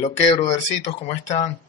Lo que, brodercitos? ¿Cómo están?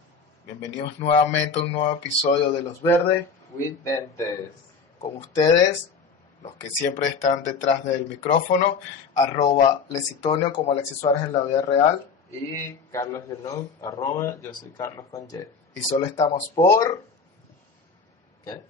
Bienvenidos nuevamente a un nuevo episodio de Los Verdes. With dentes. Con ustedes, los que siempre están detrás del micrófono, arroba Lesitonio como Alexis Suárez en la vida real. Y Carlos Genú, arroba, yo soy Carlos con Y. Y solo estamos por ¿Qué?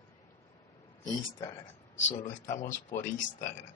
Instagram. Solo estamos por Instagram.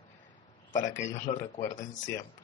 Para que ellos lo recuerden siempre.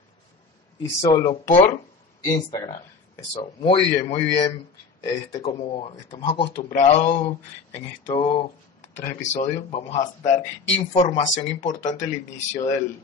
Y solo por Instagram. Eso, muy bien, muy bien. Este, como estamos acostumbrados en estos tres episodios, vamos a dar información importante al inicio del,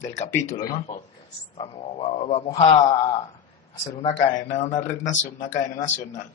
del capítulo, ¿no? Podcast. Vamos, va- vamos a hacer una cadena, una red nacional, una cadena nacional.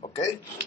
¿Ok?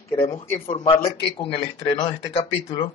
Queremos informarles que con el estreno de este capítulo,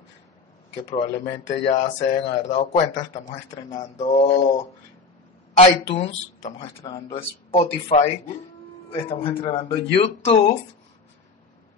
que probablemente ya se deben haber dado cuenta, estamos estrenando iTunes, estamos estrenando Spotify, estamos estrenando YouTube.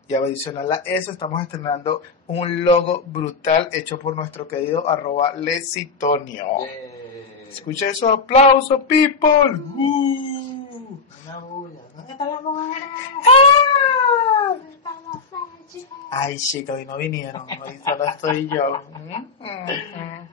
Y adicional a eso, estamos estrenando un logo brutal hecho por nuestro querido arroba lesitonio. Yeah. Escucha eso, aplauso, people. Uh. Una bulla. ¿Dónde están las mujeres? ¡Ah! Ay, chica, hoy no vinieron. Hoy solo estoy yo.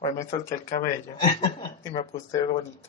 Hoy me solté el cabello y me puse bonito.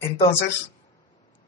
Entonces,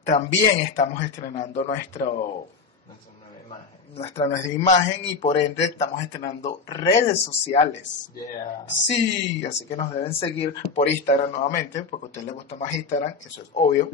también estamos estrenando nuestro, Nuestra nueva imagen. nuestra nueva imagen y por ende estamos estrenando redes sociales. Yeah. Sí, así que nos deben seguir por Instagram nuevamente, porque a ustedes les gusta más Instagram, eso es obvio,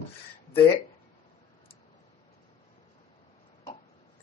de...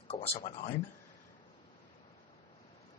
¿Cómo se llama la vaina?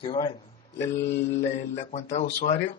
¿Qué vaina? El- el- la cuenta de usuario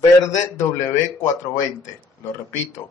Verde W420, lo repito,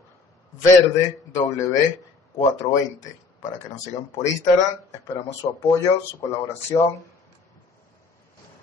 Verde W420, para que nos sigan por Instagram, esperamos su apoyo, su colaboración,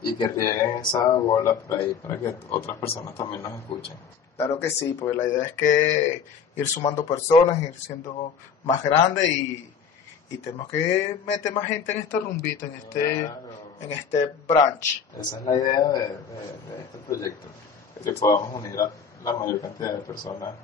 Y que rieguen esa bola por ahí para que otras personas también nos escuchen. Claro que sí, porque la idea es que ir sumando personas, ir siendo más grande y, y tenemos que meter más gente en este rumbito, en este, Claro. en este branch. Esa es la idea de, de- de este proyecto. Que podamos unir a la mayor cantidad de personas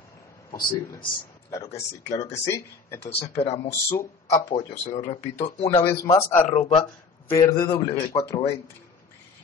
posibles. Claro que sí, claro que sí. Entonces esperamos su apoyo. Se lo repito una vez más, arroba verdew420.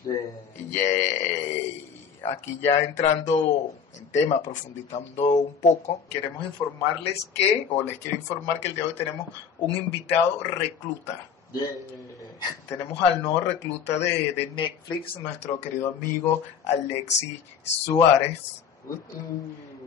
Yeah. Yay. Aquí ya entrando en tema, profundizando un poco, queremos informarles que, o les quiero informar que el día de hoy tenemos un invitado recluta. Yeah. Tenemos al nuevo recluta de, de Netflix, nuestro querido amigo Alexi Suárez.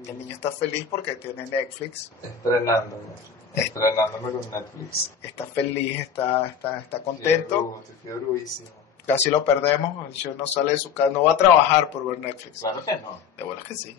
El niño está feliz porque tiene Netflix, Estrenándome. Estrenándome con Netflix. está feliz, está, está, está contento. Estoy. Casi lo perdemos, el show no sale de su casa, no va a trabajar por ver Netflix. Claro que no. De buenas que sí.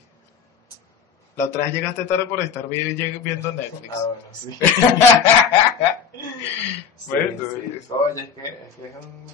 La otra vez llegaste tarde por estar viendo Netflix. Ah, bueno, sí. Sí, Bueno, sí. Oye, es que, es que es un...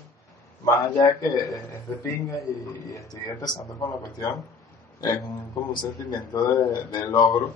Más allá que es de pinga y, y estoy empezando con la cuestión, es un, como un sentimiento de, de logro,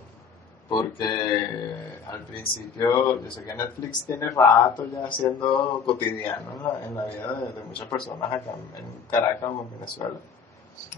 porque al principio, yo sé que Netflix tiene rato ya siendo cotidiano en la, en la vida de, de muchas personas acá en, en Caracas o en Venezuela,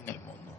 En el mundo.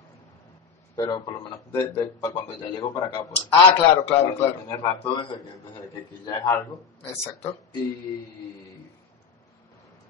Pero por lo menos de, de- pa- cuando ya llegó para acá, pues. Ah, claro, claro, claro. Tiene rato desde que, desde que aquí ya es algo. Exacto. y,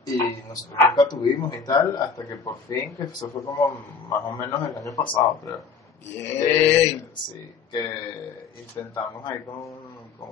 y nosotros nunca tuvimos y tal, hasta que por fin, que eso fue como más o menos el año pasado, creo. Bien. Que, sí, que intentamos ahí con, con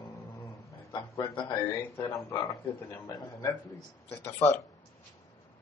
estas cuentas ahí de Instagram raras que tenían menos de Netflix. Te estafaron.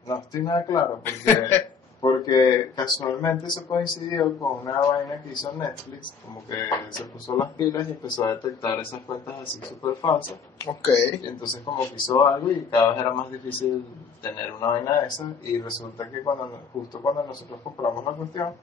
No estoy nada claro porque Porque casualmente eso coincidió con una vaina que hizo Netflix, como que se puso las pilas y empezó a detectar esas cuentas así súper falsas. Ok. Y entonces como que hizo algo y cada vez era más difícil tener una vaina de esas y resulta que cuando justo cuando nosotros compramos la cuestión,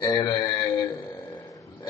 eh,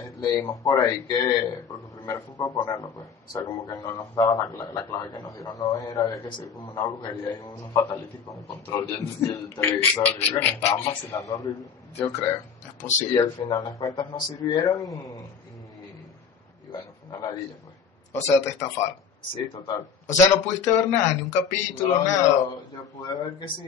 le- leímos por ahí que, porque primero fue para ponerlo pues, o sea como que no nos daba la, la clave que nos dieron no era, había que hacer como una brujería y unos fatalities con el control y el, y el televisor, y que nos estaban vacilando horrible. Yo creo. Es Y posible. al final las cuentas no sirvieron y, y, y bueno, fue una ladilla pues. O sea, te estafaron. Sí, total. O sea, no pudiste ver nada, ni un capítulo, No, nada. Yo, yo pude ver que sí,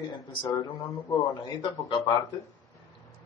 empecé a ver una huevonadita porque aparte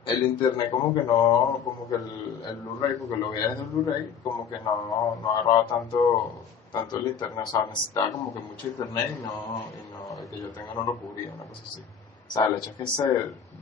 el internet como que no, como que el, el Blu-ray, porque lo veía desde el Blu-ray, como que no, no agarraba tanto, tanto el internet, o sea, necesitaba como que mucho internet y no, y no, el que yo tenga no lo cubría, una cosa así. O sea, el hecho es que se,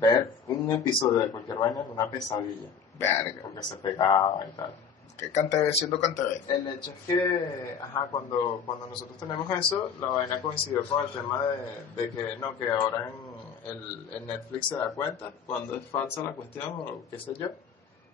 ver un episodio de cualquier vaina era una pesadilla, Verga. porque se pegaba y tal. Que Cantebe siendo Cantebe. El hecho es que, ajá, cuando, cuando nosotros tenemos eso, la vaina coincidió con el tema de, de que, no, que ahora en el, Netflix se da cuenta cuando es falsa la cuestión o qué sé yo,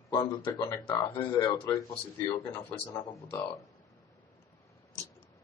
cuando te conectabas desde otro dispositivo que no fuese una computadora.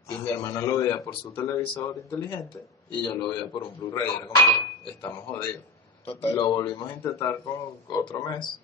Y mi hermana lo veía por su televisor inteligente y yo lo veía por un Blu-ray, era como que estamos jodidos. Total. Lo volvimos a intentar con otro mes,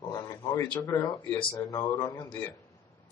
con el mismo bicho creo, y ese no duró ni un día.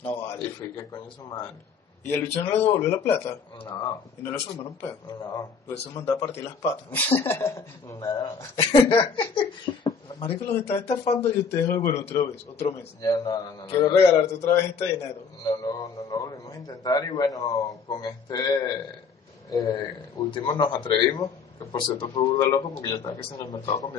No Y vale. fui que coño su madre. ¿Y el bicho no le devolvió la plata? No, ¿Y no le sumaron pedo? no, Lo hizo mandar a partir las patas. no. Marico los está estafando y ustedes, bueno, otra vez, otro mes. Ya no, no, no. Quiero no. regalarte otra vez este dinero. No, no, no lo volvimos a intentar y bueno, con este eh, último nos atrevimos, que por cierto fue burda loco porque yo estaba que en el mercado con mi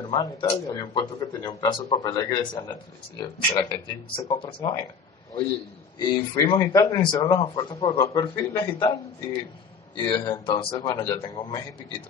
hermana y tal, y había un puesto que tenía un pedazo de papel ahí que decía Netflix. Y yo, ¿será que aquí se compra esa vaina? Oye, Y fuimos y tal, nos hicieron las ofertas por dos perfiles y tal, y, y desde entonces, bueno, ya tengo un mes y piquito.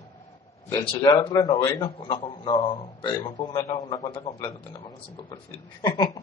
De hecho, ya renové y nos, nos, nos pedimos por un mes una cuenta completa, tenemos los cinco perfiles.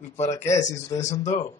¿y para qué? Si ustedes son dos.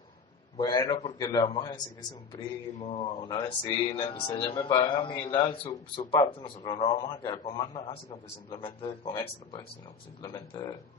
Bueno, porque le vamos a decir que es un primo, una vecina, entonces ella me paga a mí la, su, su parte, nosotros no vamos a quedar con más nada, sino que simplemente con extra, pues, sino simplemente...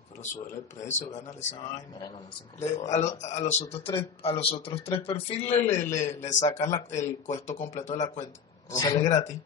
Pero sube el precio, gánale esa vaina. Bueno, no sé Le- a, lo- a los otros tres a los otros tres perfiles le, le, le sacas la- el costo completo de la cuenta sale gratis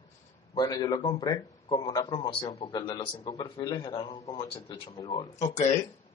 Bueno, yo lo compré como una promoción, porque el de los cinco perfiles eran como 88 mil bolas. ok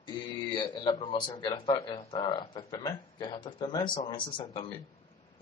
Y en la promoción que era hasta, hasta, hasta este mes, que es hasta este mes, son en 60 mil.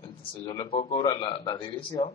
Entonces yo le puedo cobrar la, la división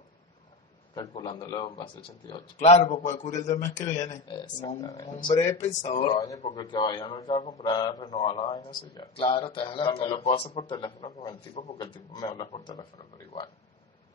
calculándolo en base a 88. claro pues puede cubrir el del mes que viene un hombre pensador Coño, porque el que vaya al mercado a comprar, renovar la vaina, soy yo. claro te vas a También lo puedo hacer por teléfono con el tipo, porque el tipo me habla por teléfono, pero igual.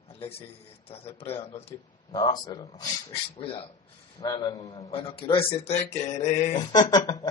Alexis estás depredando al tipo No, cero, no. cuidado No, no, no. no. bueno quiero decirte que eres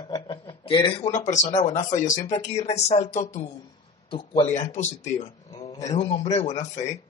que eres una persona de buena fe yo siempre aquí resalto tu, tus cualidades positivas. Eres un hombre de buena fe.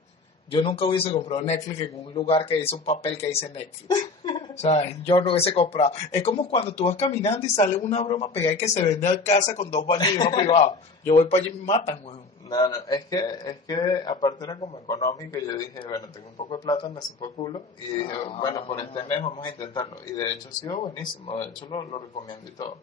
Yo nunca hubiese comprado Netflix en un lugar que dice un papel que dice Netflix. ¿Sabes? Yo no hubiese comprado. Es como cuando tú vas caminando y sale una broma pegada que se vende a casa con dos baños y uno privado. Yo voy para allí y me matan, weón. No, no, es que, es que aparte era como económico y yo dije, bueno, tengo un poco de plata, me supo culo y dije, Ah. bueno, por este mes vamos a intentarlo. Y de hecho ha sido buenísimo, de hecho lo, lo recomiendo y todo.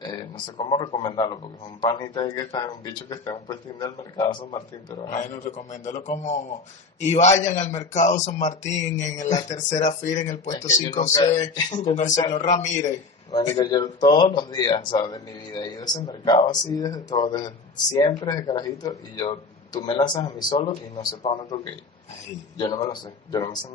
Eh, no sé cómo recomendarlo, porque es un panita ahí que está, un bicho que está en un puestín del mercado San Martín, pero. Bueno, recomiéndalo como... Y vayan al mercado San Martín en la tercera fila en el puesto Es que yo 5C con el señor Ramírez. Marico, yo todos los días, o sea, de mi vida he ido a ese mercado así desde todo, desde siempre, desde carajito, y yo, tú me lanzas a mí solo y no sé para dónde tengo que ir. Ay, Yo no me lo sé, yo no me sé el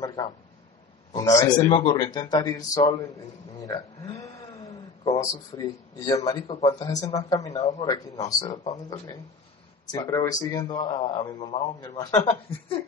mercado. Una ¿En vez se me ocurrió intentar ir solo y, y mira, cómo sufrí. Y yo, marico, ¿cuántas veces no has caminado por aquí? No sé para dónde tengo que ir. Siempre voy siguiendo a, a mi mamá o a mi hermana.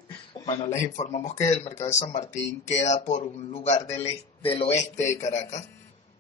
Bueno, les informamos que el mercado de San Martín queda por un lugar del oeste de Caracas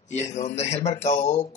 y es donde es el mercado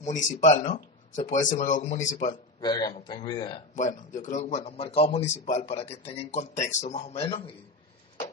municipal, ¿no? Se puede decir mercado municipal. Verga, no tengo idea. Bueno, yo creo que, bueno, un mercado municipal para que estén en contexto más o menos y,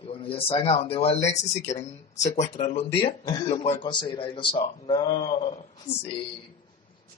y bueno, ya saben a dónde va Alexis, si quieren secuestrarlo un día, lo pueden conseguir ahí los sábados. No. Sí,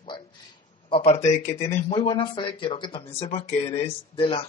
bueno. Aparte de que tienes muy buena fe, quiero que también sepas que eres de los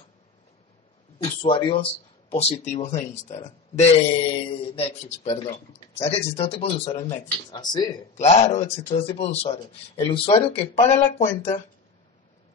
usuarios positivos de Instagram. De Netflix, perdón. ¿Sabes que existen dos tipos de usuarios en Netflix? Ah, sí. Claro, existen dos tipos de usuarios. El usuario que paga la cuenta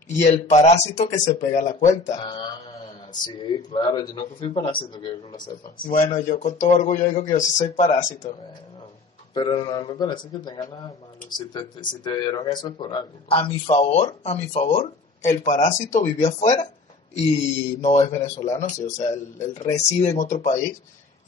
y el parásito que se pega a la cuenta. Ah, sí, claro. Yo nunca fui parásito, que lo sepas. Bueno, yo con todo orgullo digo que yo sí soy parásito. Bueno, pero no me parece que tenga nada malo. Si te, te- si te dieron eso es por algo. A mi favor, a mi favor, el parásito vivió afuera y no es venezolano, sí, o sea, él, él reside en otro país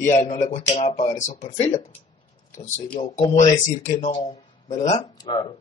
y a él no le cuesta nada pagar esos perfiles. pues. Entonces yo, ¿cómo decir que no, verdad? Claro.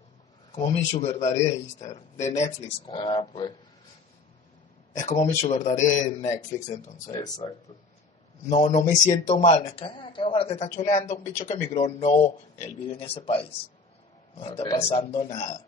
Como mi sugar daddy de Instagram, de Netflix. Ah, pues, Es como mi sugar daddy de Netflix, entonces. exacto. No, no me siento mal, no es que, ah, qué bueno, te está choleando un bicho que emigró. No, él vive en ese país. No está Ok. pasando nada.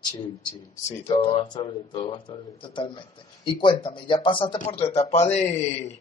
Chill, chill. Sí, Todo total. va a estar bien, todo va a estar bien. Totalmente. Y cuéntame, ya pasaste por tu etapa de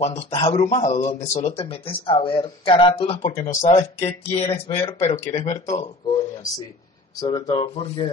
cuando estás abrumado, donde solo te metes a ver carátulas porque no sabes qué quieres ver, pero quieres ver todo. Coño, sí. Sobre todo porque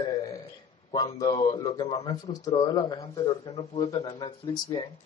cuando lo que más me frustró de la vez anterior que no pude tener Netflix bien,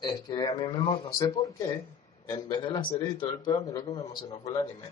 es que a mí me, no sé por qué, en vez de la serie y todo el pedo, a mí lo que me emocionó fue el anime.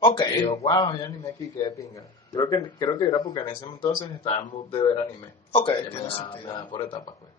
Ok. Y digo, wow, hay anime aquí, qué de pinga. Creo que, creo que era porque en ese entonces estaba en mood de ver anime. Ok, tiene sentido. por etapas, pues.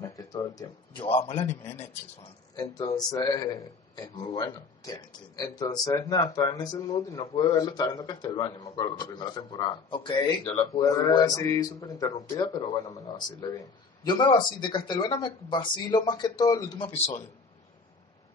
No es que es todo el tiempo. Yo amo el anime de Netflix, man. Entonces, es muy bueno. Tiene, tiene. Entonces, nada, estaba en ese mood y no pude verlo, estaba viendo Castlevania, me acuerdo, la primera temporada. Ok. Yo la pude Muy ver bueno. así súper interrumpida, pero bueno, me la vacilé bien. Yo me vacilo, de Castelvana me vacilo más que todo el último episodio,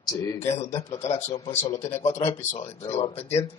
Sí. que es donde explota la acción, pues solo tiene cuatro episodios, igual bola. pendiente.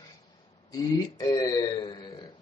Y eh,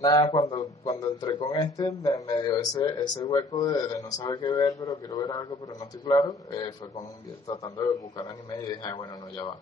nada, cuando, cuando entré con este, me, me dio ese, ese hueco de, de no saber qué ver, pero quiero ver algo, pero no estoy claro. Eh, fue con, tratando de buscar anime y dije, "Ay, bueno, no, ya va.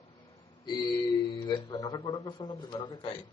Y después no recuerdo qué fue lo primero que caí.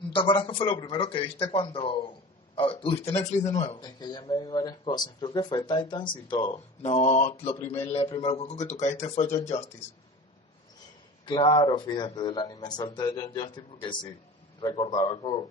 ¿No te acuerdas qué fue lo primero que viste cuando... ¿Tuviste Netflix de nuevo? Es que ya me vi varias cosas. Creo que fue Titans y todo. No, lo primer, el primer hueco que tú caíste fue John Justice. Claro, fíjate, del anime salté a John Justice porque sí, recordaba con,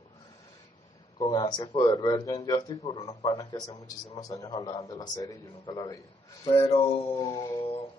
con ansias poder ver John Justice por unos panas que hace muchísimos años hablaban de la serie y yo nunca la veía. Pero...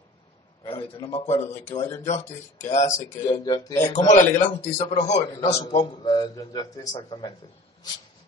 Ahorita no me acuerdo de qué va John Justice, qué hace, qué... John Justice Es como la Liga de la Justicia, pero jóvenes, la- ¿no? Supongo. La de John Justice, exactamente.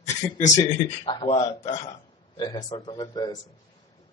sí. Ajá. What? Ajá. Es exactamente eso.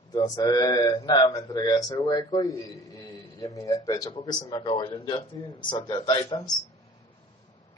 Entonces, nada, me entregué a ese hueco y, y- y en mi despecho, porque se me acabó John Justice, salté a Titans,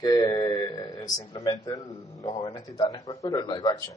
que simplemente el- los jóvenes titanes, pues, pero el live action.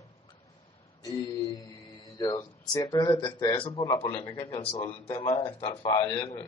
Y yo siempre detesté eso por la polémica que alzó el tema de Starfire. eh,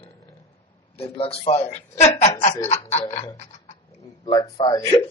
De Blackfire. eh, sí, eh, Blackfire.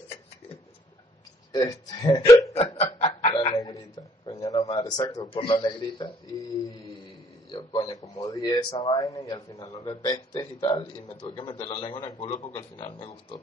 Este, la negrita, coño la madre, exacto, por la negrita. Y yo, coño, como odié esa vaina y al final no le pestes y tal. Y me tuve que meter la lengua en el culo porque al final me gustó.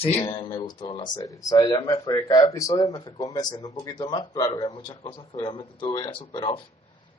Sí. Me, me gustó la serie. O sea, ella me fue, cada episodio me fue convenciendo un poquito más. Claro, había muchas cosas que obviamente tuve a super off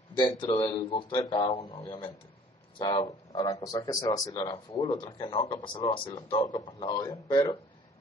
dentro del gusto de cada uno, obviamente. O sea, habrán cosas que se vacilarán full, otras que no, capaz se lo vacilan todo, capaz la odian, pero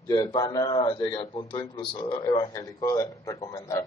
yo de pana llegué al punto incluso evangélico de recomendar.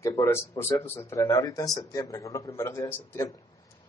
Que por, eso, por cierto, se estrena ahorita en septiembre, que es los primeros días de septiembre.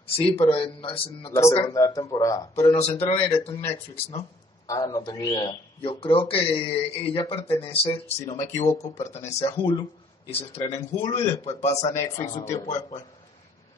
Sí, pero en- no, es- no La que- segunda temporada. pero no se entrena directo en Netflix, ¿no? Ah, no tengo idea. Yo creo que ella pertenece, si no me equivoco, pertenece a Hulu y se estrena en Hulu y después pasa a Netflix Ah, un tiempo bueno. después.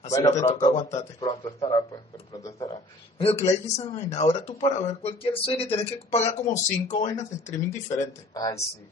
Así bueno, que te toca aguantarte. Pronto estará, pues, pero pronto estará. Oye, que la esa vaina. Ahora tú para ver cualquier serie tienes que pagar como cinco vainas de streaming diferentes. Ay, sí,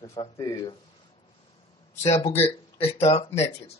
qué fastidio. O sea, porque está Netflix,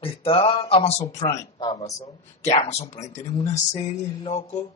está Amazon Prime, Amazon. que Amazon Prime tienen unas series, loco.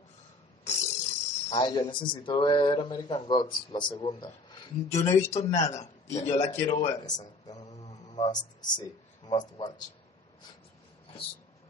Ay, yo necesito ver American Gods, la segunda. Yo no he visto nada y yo la quiero ver. Un must, sí, must watch.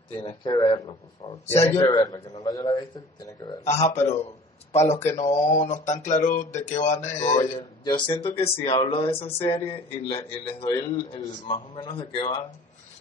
Tienes que verlo, por favor. sea, Tienes yo- que verlo, que no lo haya visto, tiene que verlo. Ajá, pero para los que no, no están claros de qué van eh, Oye, yo siento que si hablo de esa serie y, le- y les doy el, el más o menos de qué va,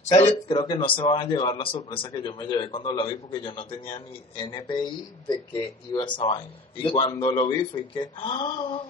sea, creo, yo- creo que no se van a llevar la sorpresa que yo me llevé cuando la vi porque yo no tenía ni NPI de qué iba esa vaina. Y Yo- cuando lo vi fue que... ¡ah!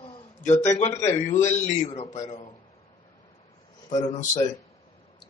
yo tengo el review del libro, pero pero no sé.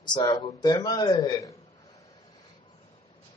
O sea, es un tema de...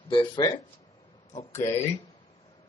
de fe, Ok.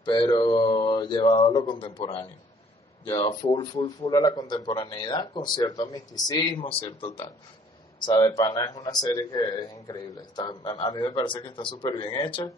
pero llevado a lo contemporáneo. Llevado full, full, full a la contemporaneidad con cierto misticismo, cierto tal. O sea, de pana es una serie que es increíble. Está, a, a mí me parece que está súper bien hecha.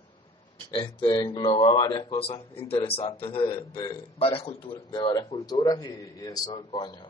Este, engloba varias cosas interesantes de, de, Varias culturas. de varias culturas y, y eso, coño.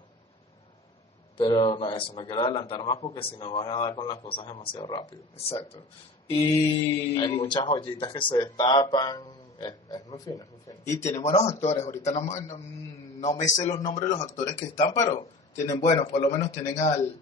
Pero no, eso, no quiero adelantar más porque si no van a dar con las cosas demasiado rápido. Exacto. Y, Hay muchas joyitas que se destapan. Es, es muy fino, es muy fino. y tiene buenos actores. Ahorita no, no, no me sé los nombres de los actores que están, pero tienen buenos. Por lo menos tienen al,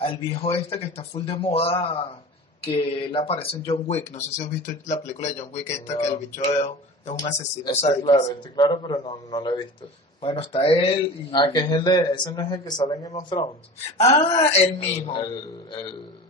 al viejo este que está full de moda, que él aparece en John Wick. No sé si has visto la película de John Wick esta, No. que el bicho es, un asesino. Sádico. claro, estoy claro, pero no, no lo he visto. Bueno, está él y... Ah, que es el de. Ese no es el que sale en Game of Thrones. Ah, él mismo. El, el,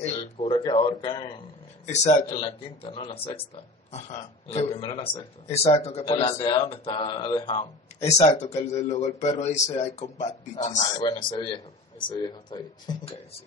El- el cura que ahorca en, exacto. en la quinta, ¿no? En la sexta. Ajá. En la primera y la sexta. exacto, que En por la eso- aldea donde está The Hound. Exacto, que el- luego el perro dice I combat bitches. Ajá, bueno, ese viejo. Ese viejo está ahí. Ok, sí.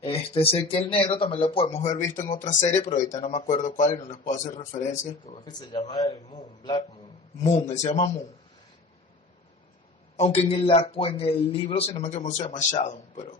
Este sé que el negro también lo podemos haber visto en otra serie, pero ahorita no me acuerdo cuál y no les puedo hacer referencia. ¿Cómo es que se llama el Moon? Black Moon. Moon, él se llama Moon. Aunque en el, en el libro, si no me equivoco, se llama Shadow, pero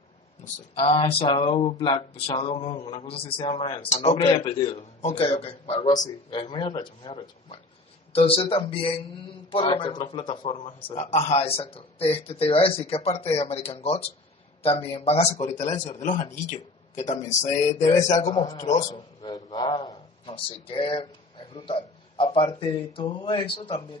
no sé. Ah, Shadow Black, Shadow Moon, una cosa así se llama él. Son nombre Ok. y apellido. Ok, ok. Algo así. Es muy arrecho, muy arrecho. Bueno, Entonces también, por ah, lo ¿qué menos... otras plataformas? Ah, Ajá, exacto. Este, te iba a decir que aparte de American Gods, también van a sacar ahorita el Señor de los Anillos, que también se, debe ser algo Ah, monstruoso. ¿Verdad? Así que es brutal. Aparte de todo eso, también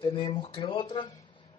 tenemos que otra.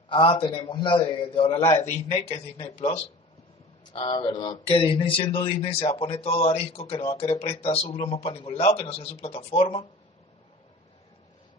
Ah, tenemos la de, de ahora la de Disney, que es Disney Plus. Ah, verdad. Que Disney siendo Disney se va a poner todo arisco, que no va a querer prestar sus bromas para ningún lado, que no sea su plataforma.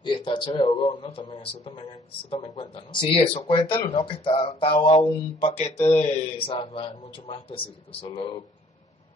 Y está HBO Go, ¿no? También, eso también, eso también cuenta, ¿no? Sí, eso cuenta, lo único que está atado a un paquete de... Quizás más, mucho más específico, solo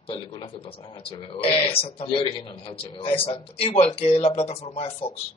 películas que pasan en HBO. Exactamente. Y originales HBO. Exacto. Igual que la plataforma de Fox.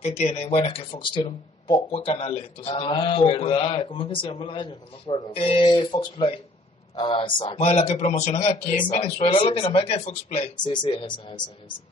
Que tiene, bueno, es que Fox tiene un poco de canales, entonces Ah, tiene un poco ¿verdad? ¿Cómo es que se llama la de ellos? No me acuerdo. Eh, Fox Play. ah, exacto. Bueno, la que promocionan aquí Exacto, en Venezuela, sí, Latinoamérica, es Fox Play. Sí, sí, es esa, es esa, es esa.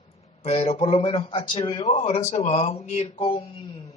Pero por lo menos HBO ahora se va a unir con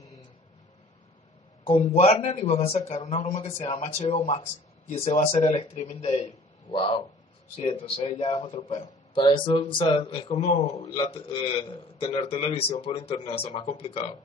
con Warner y van a sacar una broma que se llama HBO Max. Y ese va a ser el streaming de ellos. Wow. Sí, entonces ya es otro pedo. Para eso, o sea, es como la eh, tener televisión por internet, o sea, más complicado.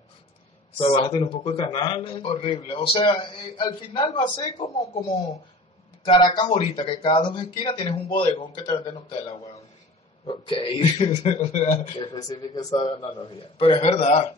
O sea, vas a tener un poco de canales. Horrible. O sea, eh, al final va a ser como, como Caracas ahorita, que cada dos esquinas tienes un bodegón que te vende Nutella, weón. Ok. Qué específica esa analogía. Pero es verdad.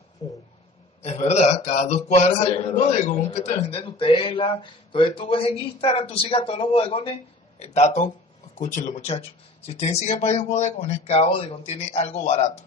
Es verdad, cada dos cuadras Sí, hay un bodegón que te vende Nutella. Entonces tú ves en Instagram, tú sigues a todos los bodegones. Eh, Dato, escúchenlo muchachos. Si ustedes siguen varios bodegones, cada bodegón tiene algo barato.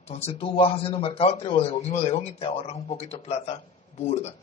Entonces tú vas haciendo mercado entre bodegón y bodegón y te ahorras un poquito de plata burda.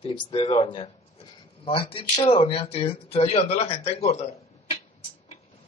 Tips de doña. No es tip de doña, estoy, estoy ayudando a la gente a engordar.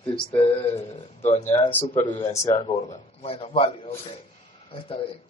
Tips de doña en supervivencia gorda. Bueno, válido, ok. Está bien.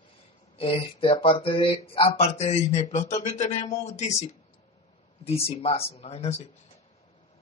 Este, aparte de, aparte de Disney Plus, también tenemos DC. DC más, una vaina así.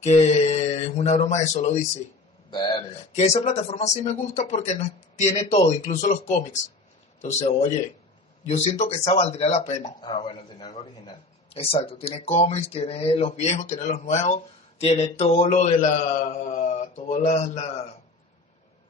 Que es una broma de solo DC. Verga. Que esa plataforma sí me gusta porque no es- tiene todo, incluso los cómics. Entonces, oye, yo siento que esa valdría la pena. Ah, bueno, tiene algo original. Exacto, tiene cómics, tiene los viejos, tiene los nuevos, tiene todo lo de la. Todas las. La,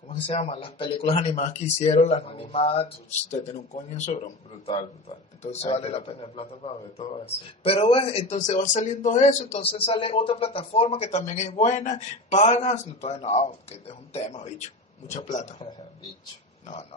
¿Cómo se llama? Las películas animadas que hicieron, las no animadas. Usted tiene un coño de broma. Brutal, brutal. Entonces Hay vale la pena. plata para ver todo eso. Pero entonces va saliendo eso, entonces sale otra plataforma que también es buena, pagas, entonces no, que es un tema, bicho, mucha plata. Bicho. No, no, no.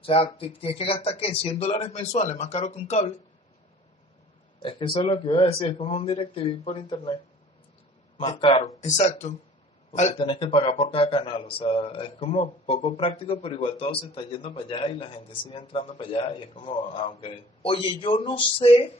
O sea, tienes que gastar, ¿qué? 100 dólares mensuales, más caro que un cable. Es que eso es lo que iba a decir, es como un DirecTV por internet. Más caro. Exacto. Porque Al- tenés que pagar por cada canal, o sea, es como poco práctico, pero igual todo se está yendo para allá y la gente sigue entrando para allá y es como, aunque... Oye, yo no sé,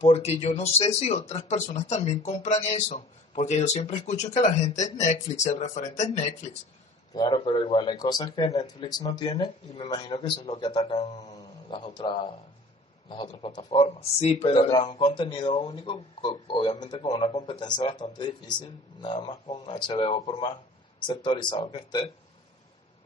porque yo no sé si otras personas también compran eso, porque yo siempre escucho que la gente es Netflix, el referente es Netflix. Claro, pero igual hay cosas que Netflix no tiene y me imagino que eso es lo que atacan las otras las otras plataformas. Sí, pero... Tendrán un contenido único, co- obviamente con una competencia bastante difícil, nada más con HBO por más sectorizado que esté.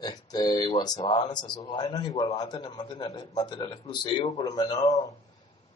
este, igual se van a lanzar sus vainas, igual van a tener material, material exclusivo, por lo menos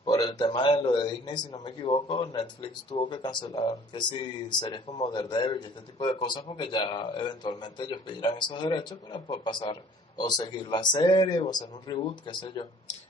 por el tema de lo de Disney, si no me equivoco, Netflix tuvo que cancelar que si series como Daredevil y este tipo de cosas porque ya eventualmente ellos pedirán esos derechos para poder pasar o seguir la serie o hacer un reboot, qué sé yo.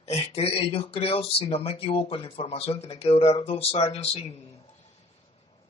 Es que ellos creo, si no me equivoco, la información tiene que durar dos años sin,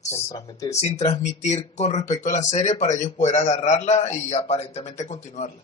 Sin transmitir. sin transmitir con respecto a la serie para ellos poder agarrarla y aparentemente continuarla.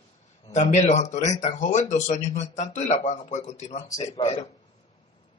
Mm. También los actores están jóvenes, dos años no es tanto y la van a poder continuar. Sí, claro.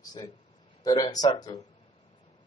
Sí, pero exacto.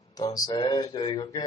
Entonces yo digo que,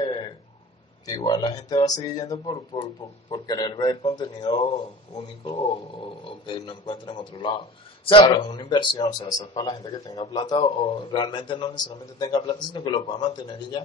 que igual la gente va a seguir yendo por, por, por, por querer ver contenido único o, que no encuentra en otro lado. sea, claro, pero- es una inversión, o sea, eso es para la gente que tenga plata o, o realmente no necesariamente tenga plata, sino que lo pueda mantener y ya.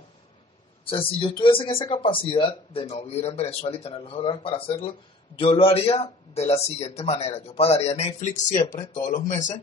O sea, si yo estuviese en esa capacidad de no vivir en Venezuela y tener los dólares para hacerlo, yo lo haría de la siguiente manera. Yo pagaría Netflix siempre, todos los meses,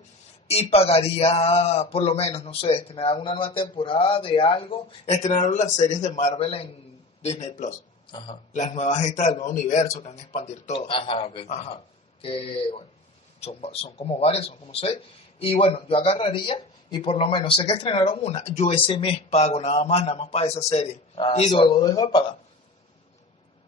y pagaría, por lo menos, no sé, estrenar una nueva temporada de algo, estrenar las series de Marvel en Disney Plus. Ajá. Las nuevas estas del nuevo universo que van a expandir todo. Ajá, ok. Ajá. Que, bueno, son, son como varias, son como seis. Y bueno, yo agarraría y por lo menos sé que estrenaron una, yo ese mes pago nada más, nada más para esa serie. Ah, y luego dejo de pagar.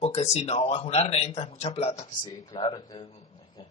Porque si no, es una renta, es mucha plata. Sí, claro, es que, es que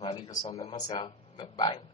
marico, son demasiados vainas.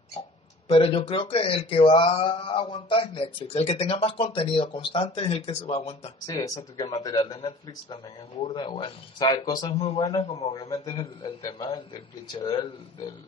Pero yo creo que el que va a aguantar es Netflix. El que tenga más contenido constante es el que se va a aguantar. Sí, exacto, que el material de Netflix también es burda, bueno. O sea, hay cosas muy buenas, como obviamente es el, el tema del, del cliché del, del,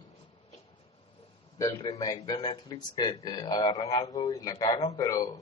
del remake de Netflix, que, que agarran algo y la cagan, pero,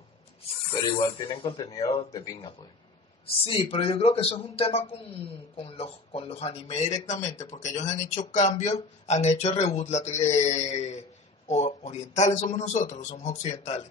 pero igual tienen contenido de pinga, pues. Sí, pero yo creo que eso es un tema con, con los, con los anime directamente, porque ellos han hecho cambios, han hecho reboot, lat- eh, o- orientales somos nosotros o somos occidentales.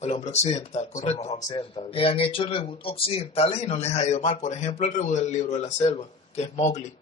O el hombre occidental, correcto. Somos occidentales. Eh, han hecho reboot occidentales y no les ha ido mal. Por ejemplo, el reboot del libro de la selva, que es Mowgli,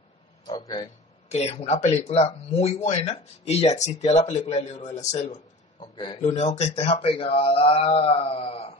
que es una película muy buena y ya existía la película del libro de la selva. Lo único que está es apegada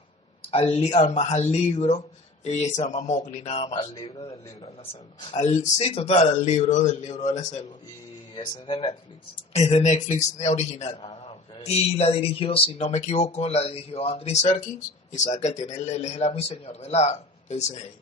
al, li- al- más al libro y se llama Mowgli nada más. Al libro del libro de la selva. Al, sí, total, al libro del libro de la selva. Y ese es de Netflix. Es de Netflix de original. Ah. Y la dirigió, si no me equivoco, la dirigió Andy Serkins. Y sabe que él tiene él es el amo y señor de la del CGI.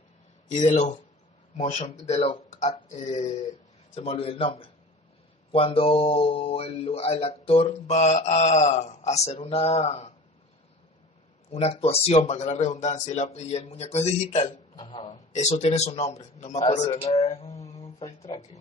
Y de los motion, de los eh, se me olvidó el nombre. Cuando el, el actor va a hacer una una actuación, para la redundancia, y, la- y el muñeco es digital, Ajá. eso tiene su nombre. No me Ah, acuerdo. eso no es un face tracking.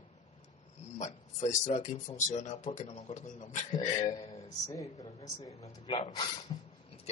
Bueno, face tracking funciona porque no me acuerdo el nombre. Eh, sí, creo que sí, no estoy claro. Ok.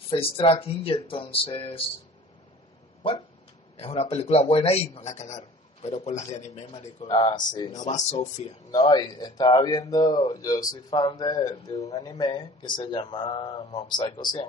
Face tracking y entonces, bueno, es una película buena y no la cagaron. Pero con las de anime, marico, Ah, sí. más sí. Sofía. No, y estaba viendo, yo soy fan de, de un anime que se llama Mob Psycho 100,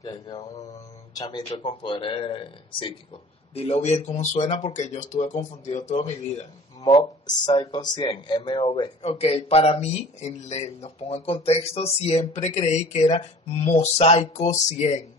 que es de un chamito con poderes psíquicos. Dilo bien cómo suena porque yo estuve confundido toda mi vida. Mob Psycho 100, M-O-B. Ok, para mí, en le- los pongo en contexto, siempre creí que era Mosaico 100.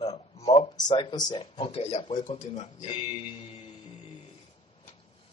No, Mob Psycho 100. Ok, ya puede continuar. ya. Y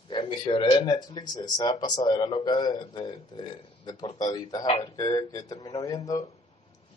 en mi fiebre de Netflix, esa pasadera loca de, de, de, de portaditas, a ver qué, qué termino viendo,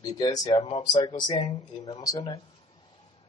vi que decía Mob Psycho 100 y me emocioné.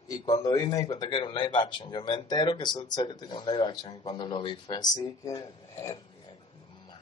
Y cuando vi me di cuenta que era un live action. Yo me entero que eso en serio tenía un live action. Y cuando lo vi fue así que... verga,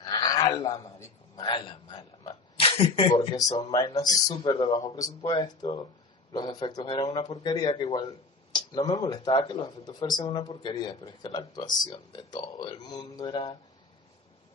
Mala, marico. Mala, mala, mala. Porque son vainas súper de bajo presupuesto. Los efectos eran una porquería que igual... No me molestaba que los efectos fuesen una porquería, pero es que la actuación de todo el mundo era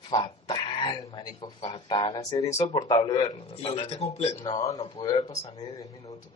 fatal, marico, fatal. Así era insoportable verlo. ¿Y lo viste completo? No, no pude pasar ni 10 minutos.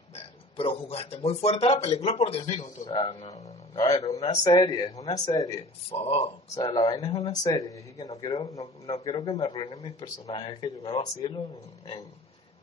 Pero jugaste muy fuerte la película por 10 O minutos. sea, no, no, no, no, era una serie, es una serie. Fuck. O sea, la vaina es una serie y que no quiero, no, no quiero que me arruinen mis personajes, que yo me vacilo en, en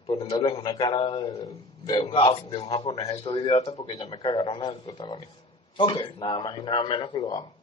poniéndoles una cara de, de un, de un japonés todo idiota porque ya me cagaron la del protagonista. Ok. Nada más y nada menos que lo amo.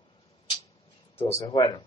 Entonces, bueno,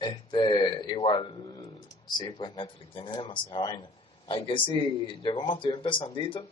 este, igual, sí, pues Netflix tiene demasiada vaina. Hay que si, yo como estoy empezandito,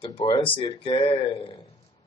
te puedo decir que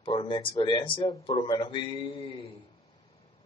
por mi experiencia, por lo menos vi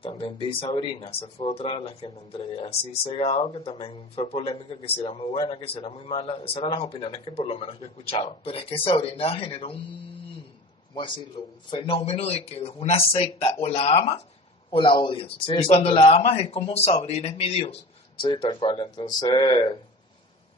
También vi Sabrina, esa fue otra de las que me entregué así cegado, que también fue polémica, que si era muy buena, que si era muy mala. Esas eran las opiniones que por lo menos yo escuchaba. Pero es que Sabrina generó un, ¿cómo decirlo? Un fenómeno de que es una secta, o la amas o la odias. Sí, y cuando la amas es como Sabrina es mi Dios. Sí, tal cual. Entonces,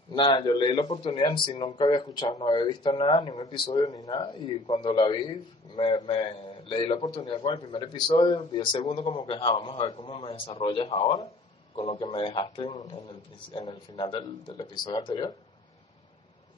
nada, yo leí la oportunidad, si nunca había escuchado, no había visto nada, ni un episodio, ni nada, y cuando la vi, me, me leí la oportunidad con el primer episodio, vi el segundo como que, ah, vamos a ver cómo me desarrollas ahora, con lo que me dejaste en, en el, princi- en el final del, del episodio anterior.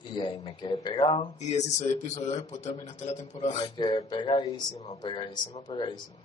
Y ahí me quedé pegado, Y 16 episodios después terminaste la temporada. me quedé pegadísimo, pegadísimo, pegadísimo.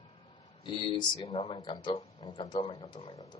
Y sí, no, me encantó, me encantó, me encantó, me encantó.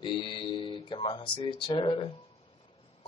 Y qué más así chévere.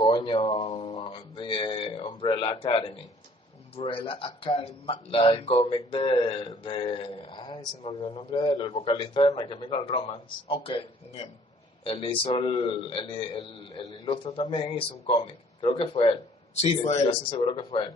Coño, de Umbrella Academy. Umbrella Academy. La del cómic de, de. Ay, se me olvidó el nombre de él, el vocalista de My Chemical Romance. Ok, un emo. Él hizo el. el, el, el ilustra también, hizo un cómic. Creo que fue él. Sí, Sí, fue yo él. estoy seguro que fue él.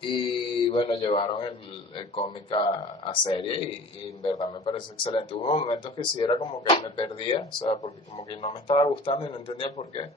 Y bueno, llevaron el, el cómic a, a serie y, y en verdad me parece excelente. Hubo momentos que sí era como que me perdía, o sea, porque como que no me estaba gustando y no entendía por qué.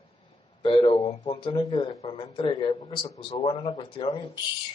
Pero hubo un punto en el que después me entregué porque se puso buena la cuestión y psh,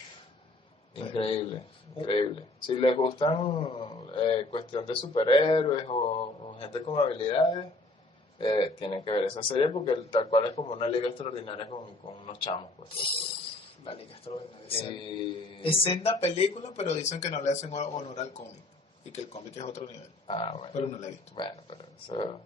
increíble, increíble. Si les gustan eh, cuestión de superhéroes o, o gente con habilidades, eh, tienen que ver esa serie porque tal cual es como una liga extraordinaria con, con unos chamos. Pues. La Liga Extraordinaria. Es- Y... Es senda película, pero dicen que no le hacen honor al cómic. Y que el cómic es otro nivel. Ah, bueno. Pero no la he visto. Bueno, pero eso...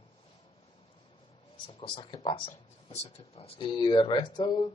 Esas cosas que pasan. Eso es que pasa. Y de resto...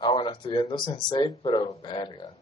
Ah, bueno, estoy viendo Sense8, pero verga.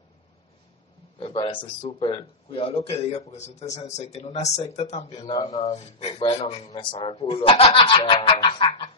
Me parece súper... Cuidado lo que digas, porque ese te- sensei tiene una secta también. No, no, bueno, me saca culo. o sea,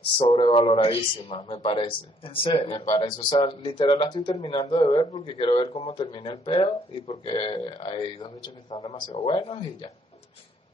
sobrevaloradísima, me parece. En Me serio. parece, o sea, literal la estoy terminando de ver porque quiero ver cómo termina el peo y porque hay dos bichos que están demasiado buenos y ya.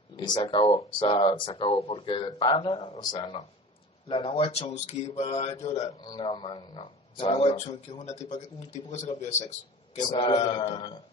Y se acabó, o sea, se acabó porque de pana, o sea, no. Lana Wachowski va a llorar. No, man, no. O sea, Lana no. Wachowski es una tipa que- un tipo que se cambió de sexo. Que O sea,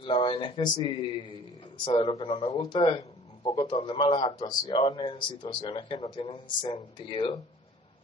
la vaina es que si, o sea, de lo que no me gusta es un poco de malas actuaciones, situaciones que no tienen sentido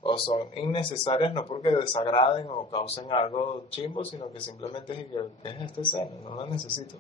o son innecesarias, no porque desagraden o causen algo chimbo, sino que simplemente es que, ¿qué es esta escena? No la necesito.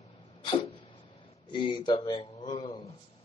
Y también mm,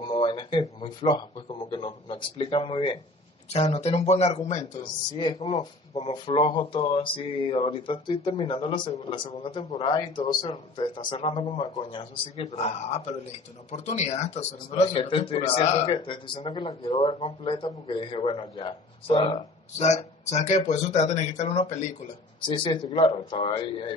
como vainas que muy flojas, pues como que no, no explican muy bien. O sea, no tiene un buen argumento. Sí, es como, como flojo todo así. Ahorita estoy terminando la, seg- la segunda temporada y todo se te está cerrando como a coñazo, así que... Pero, Ah, pero le diste una oportunidad. Está es la que segunda te, estoy diciendo temporada. que, te estoy diciendo que la quiero ver completa porque dije, bueno, ya. O sea, sea, ¿Sabes que después eso te va a tener que estar una película? sí, sí, estoy claro. Estaba ahí, ahí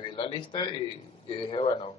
vi la lista y, y dije, bueno...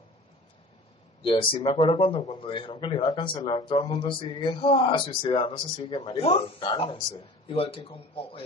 Yo sí me acuerdo cuando, cuando dijeron que le iban a cancelar, todo el mundo sigue ah, suicidándose, así que marico, cálmense. Igual que con OA.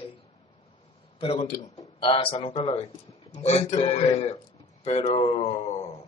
Pero continúa. Ah, esa nunca la vi. ¿Nunca Este, OA? pero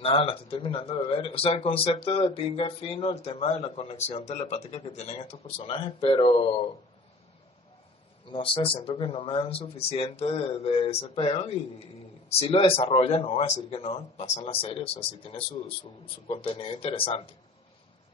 nada, la estoy terminando de ver. O sea, el concepto de pinga fino, el tema de la conexión telepática que tienen estos personajes, pero no sé, siento que no me dan suficiente de, de ese peo y, y sí lo desarrolla, no voy a decir que no, pasa en la serie, o sea, sí tiene su, su, su contenido interesante.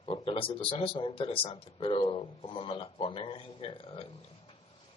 Porque las situaciones son interesantes, pero como me las ponen es ay,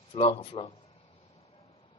flojo, flojo.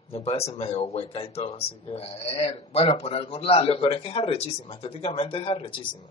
Me parece medio hueca y todo, así que... A ver, bueno, por algo Y la... Lo peor es que es arrechísima, estéticamente es arrechísima.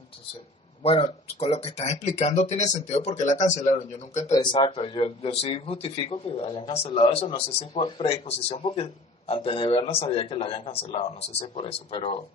Entonces, bueno, con lo que estás explicando tiene sentido porque la cancelaron. Yo nunca entendí. Exacto, yo, yo sí justifico que hayan cancelado eso, no sé si por predisposición porque antes de verla sabía que la habían cancelado, no sé si es por eso, pero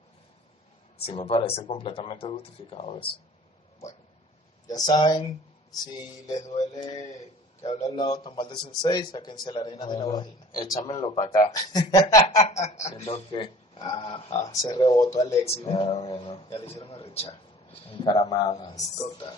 sí me parece completamente justificado eso. Bueno, ya saben, si les duele que habla al lado tan mal de Sensei, sáquense la arena de la vagina. Échamelo para acá. es lo que... Ajá, se rebotó Alexi, ¿ves? Ah, bueno, Ya le hicieron arrechar. encaramadas. Total.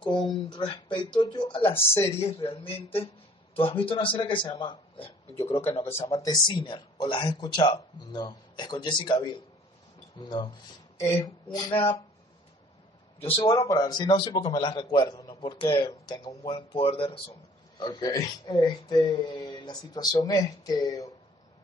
Con respecto yo a las series, realmente, ¿tú has visto una serie que se llama, eh, yo creo que no, que se llama The Sinner, o la has escuchado? No, Es con Jessica Biel. no. Es una... Yo soy bueno para dar sinopsis porque me las recuerdo, no porque tenga un buen poder de resumen. Ok. Este, la situación es que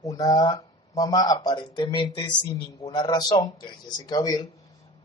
una mamá aparentemente sin ninguna razón, que es Jessica Biel,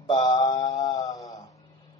va,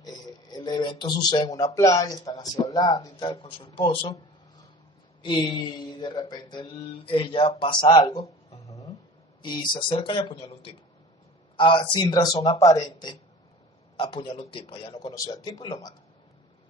eh, el evento sucede en una playa, están así hablando y tal con su esposo, y de repente él- ella pasa algo y se acerca y apuñala un tipo. Ah, sin razón aparente, apuñala un tipo. Ella no conocía al tipo y lo mata.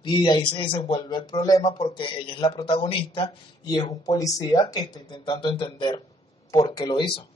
Y de ahí se desenvuelve el problema porque ella es la protagonista y es un policía que está intentando entender por qué lo hizo.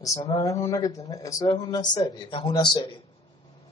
Eso no es una que tiene, eso es una serie. Es una serie.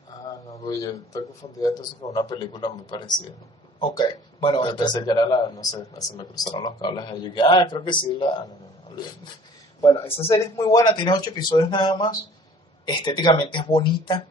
Ah, no, güey, yo estoy confundido entonces con una película muy parecida. Ok, bueno, Yo este- pensé que era la, no sé, se me cruzaron los cables ahí. Yo que, ah, creo que sí, la. Ah, no, no, olvídalo. bueno, esa serie es muy buena, tiene ocho episodios nada más. Estéticamente es bonita.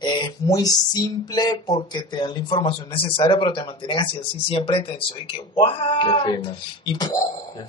Es muy simple porque te dan la información necesaria, pero te mantienen así, así siempre en tensión y que ¡guau! Qué fino, Y qué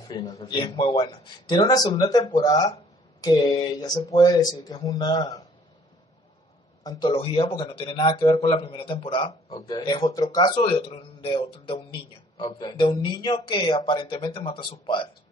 fino, qué y es muy buena. Tiene una segunda temporada que ya se puede decir que es una antología porque no tiene nada que ver con la primera temporada. Es otro caso de otro de otro de un niño, de un niño que aparentemente mata a sus padres.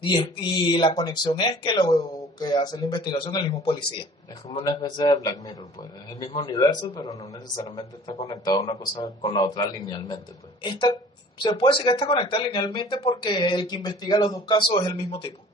Y, y la conexión es que lo que hace la investigación es el mismo policía. Es como una especie de Black Mirror, pues. Es el mismo universo, pero no necesariamente está conectado una cosa con la otra linealmente, pues. Esta se puede decir que está conectada linealmente porque el que investiga los dos casos es el mismo tipo.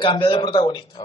Cambia de protagonista.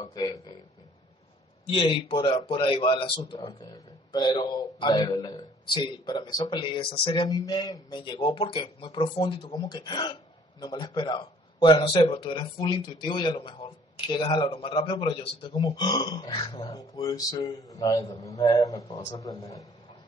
Y ahí por, por ahí va el asunto. ok. ok, ok. Pero a mí- Leve, leve. Sí, para mí esa peli, esa serie a mí me, me llegó porque es muy profunda y tú como que ¡ah! no me la esperaba. Bueno, no sé, pero tú eres full intuitivo y a lo mejor llegas a la más rápido, pero yo sí estoy como, ¡ah! no puede ser. No, yo también me, me puedo sorprender.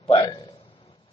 Bueno, Eh,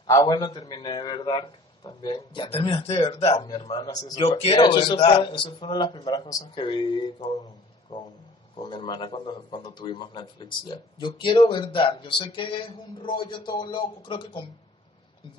ah, bueno, terminé de ver Dark también. ya terminaste de verdad. Con mi hermana. sí, Yo fue- quiero hecho, ver eso Dark. fue, eso fue una de las primeras cosas que vi con, con, con mi hermana cuando, cuando tuvimos Netflix ya. Yo quiero ver Dark. Yo sé que es un rollo todo loco, creo que con...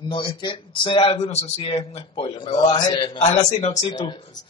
No, es que sé algo y no sé si es un spoiler. Me No, vas a sí, no. haz la sinopsis tú. Es-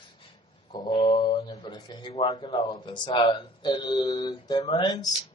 Coño, pero es que es igual que la otra. O sea, el tema es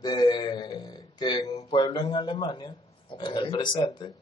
de que en un pueblo en Alemania, en el presente,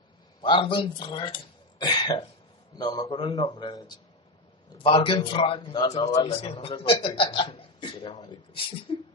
no me acuerdo el nombre de hecho. Bargenfrag, No, no, vale, es marico.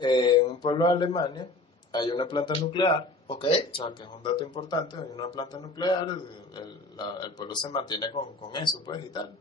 Eh, en un pueblo de Alemania hay una planta nuclear Ok. O sea, que es un dato importante, hay una planta nuclear, el, el- la- el pueblo se mantiene con, con eso, pues, y tal.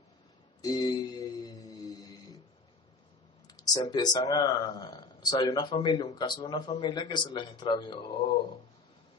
Y se empiezan a... O sea, hay una familia, un caso de una familia que se les extravió,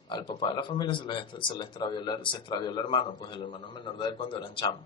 al papá de la familia se les, se les extravió, el- se extravió el hermano, pues el hermano menor de él cuando eran chamos.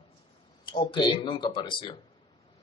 Ok. Y nunca apareció.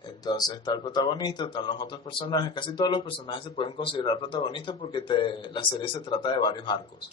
Entonces está el protagonista, están los otros personajes. Casi todos los personajes se pueden considerar protagonistas porque te, la serie se trata de varios arcos.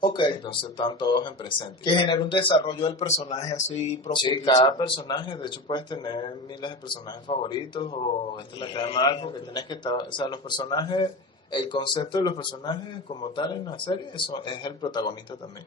Ok. Entonces están todos en presente. Que genera un desarrollo del personaje así profundo. Sí, cada personaje, de hecho puedes tener miles de personajes favoritos o este me cae mal porque tienes que estar, o sea, los personajes, el concepto de los personajes como tal en la serie, eso es el protagonista también.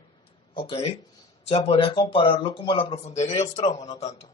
Ok. O sea, podrías compararlo como la profundidad de Game of Thrones o no tanto.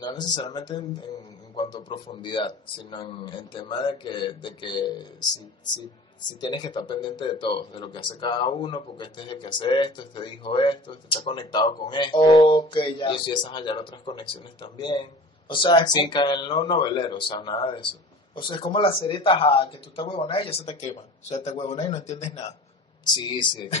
No necesariamente en, en- en cuanto a profundidad, sino en, en tema de que, de que si, si, si tienes que estar pendiente de todo, de lo que hace cada uno, porque este es el que hace esto, este dijo esto, este está conectado con esto, Ok, ya. y empiezas a hallar otras conexiones también. O sea, Sin caer en lo novelero, o sea, nada de eso. o sea, es como la serie Tajada, que tú estás huevonada y ya se te quema. O sea, te huevonada y no entiendes nada. Sí, sí, hay que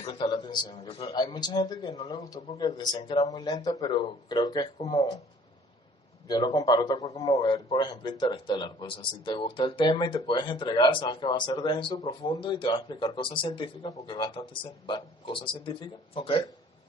prestarle atención. Hay mucha gente que no le gustó porque decían que era muy lenta, pero creo que es como. Yo lo comparo tal cual como ver, por ejemplo, Interstellar. Pues, o sea, si te gusta el tema y te puedes entregar, sabes que va a ser denso, profundo y te va a explicar cosas científicas, porque es bastante cosas científicas. Ok.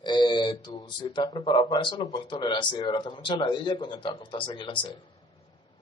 Eh, tú, si estás preparado para eso, lo puedes tolerar. Si de verdad te mucha ladilla, coño, te va a costar seguir la serie.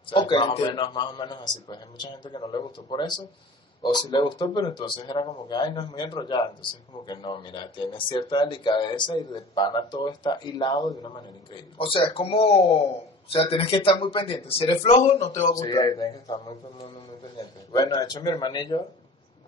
O sea, más, o menos, más o menos así. Pues hay mucha gente que no le gustó por eso. O sí le gustó, pero entonces era como que, ay, no es muy enrollada. Entonces, como que no, mira, tiene cierta delicadeza y de pana todo está hilado de una manera increíble. O sea, es como... O sea, tienes que estar muy pendiente. Si eres flojo, no te va a Sí, gustar. ahí tienes que estar muy, muy, muy, pendiente. Bueno, de hecho, mi hermana y yo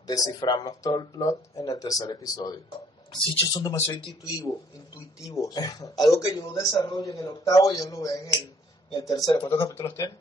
desciframos todo el plot en el tercer episodio. Los hechos son demasiado intuitivos. intuitivos. Algo que yo desarrollo en el octavo, yo lo veo en el, en el tercero. ¿Cuántos capítulos tiene?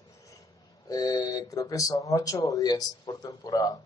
Eh, creo que son 8 o 10 por temporada.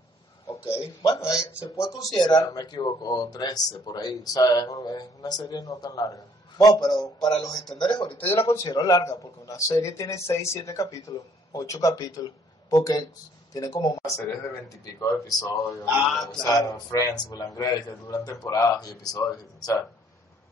Ok. Bueno, eh, se puede Si considerar... no me equivoco, o 13 por ahí. O sea, es, es una serie no tan larga. Bueno, pero para los estándares ahorita yo la considero larga, porque una serie tiene 6, 7 capítulos, 8 capítulos. Porque Tiene como Las series de veintipico de episodios. Ah, o claro. sea, Friends, Will and Grace, que duran temporadas y episodios. O sea,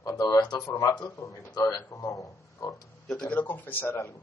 cuando veo estos formatos, pues mí todavía es como corto. Yo te quiero confesar algo.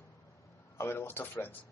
A mí no me gusta Friends.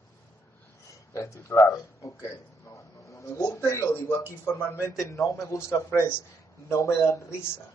Estoy claro. Ok, no, no, no me gusta y lo digo aquí formalmente, no me gusta Friends, no me dan risa.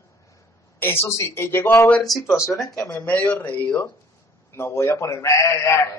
Eso sí, he llegado a ver situaciones que me he medio reído, no voy a ponerme...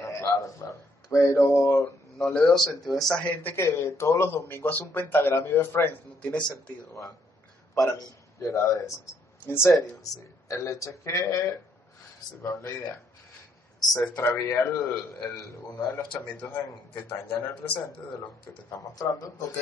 Bueno, claro, claro. Pero no le veo sentido a esa gente que todos los domingos hace un pentagrama y ve Friends, no tiene sentido, man, para mí. Yo era de esos. En serio. Sí. El hecho es que, se me la idea, se extravía el, el- uno de los chamitos en- que están ya en el presente, de los que te están mostrando, Ok.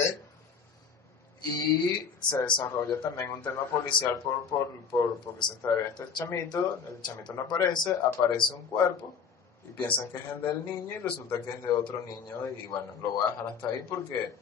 Y se desarrolla también un tema policial por, por, por- porque se extravía este chamito, el chamito no aparece, aparece un cuerpo y piensan que es el del niño y resulta que es de otro niño y bueno, lo voy a dejar hasta ahí porque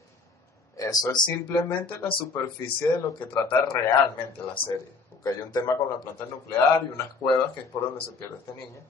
eso es simplemente la superficie de lo que trata realmente la serie. Porque hay un tema con la planta nuclear y unas cuevas que es por donde se pierde este niño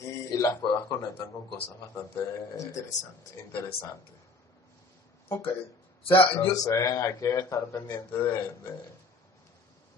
y las cuevas conectan con cosas bastante Interesante. interesantes. Ok. O sea, yo Entonces hay que estar pendiente de, de,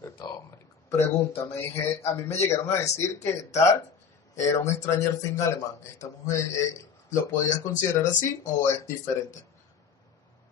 de todo, marico. pregunta, me dije, a mí me llegaron a decir que Dark era un Stranger Things alemán. Estamos, eh, eh, ¿Lo podías considerar así o es diferente?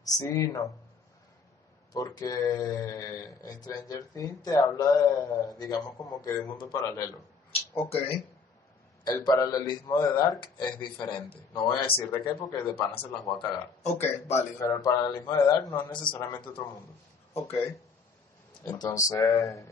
Sí no. Porque Stranger Things te habla de, digamos, como que de un mundo paralelo. Ok. El paralelismo de Dark es diferente. No voy a decir de qué porque de pana se las voy a cagar. Ok, válido. Pero el paralelismo de Dark no es necesariamente otro mundo. Ok. Entonces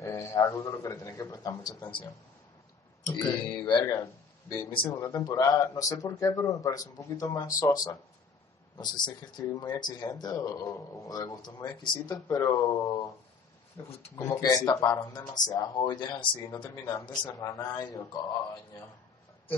es algo de lo que le tienen que prestar mucha atención. Ok. Y verga, vi mi segunda temporada, no sé por qué, pero me parece un poquito más sosa. No sé si es que estoy muy exigente o, de gustos muy exquisitos, pero como que destaparon demasiadas joyas así, no terminaron de cerrar nada y yo, coño.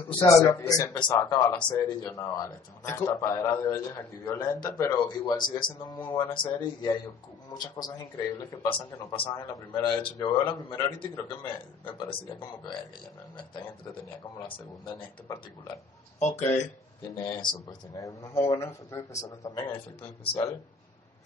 O sea, y, se, lo- y se empezaba a acabar la serie y yo, no, vale, esto es una Es destapadera de ollas aquí violenta, pero igual sigue siendo muy buena serie y hay muchas cosas increíbles que pasan que no pasaban en la primera. De hecho, yo veo la primera ahorita y creo que me, me parecería como que, verga, ya no, no es tan entretenida como la segunda en este particular. Ok. Tiene eso, pues tiene unos muy buenos efectos especiales también, hay efectos especiales.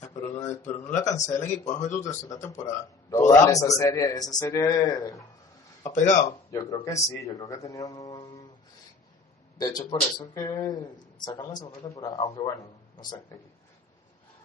Espero no, espero no la cancelen y puedas ver tu tercera temporada. No, Podamos, esa pues. serie, esa serie ¿Ha pegado? Yo creo que sí, yo creo que ha tenido un... De hecho, por eso es que sacan la segunda temporada, aunque bueno, no sé.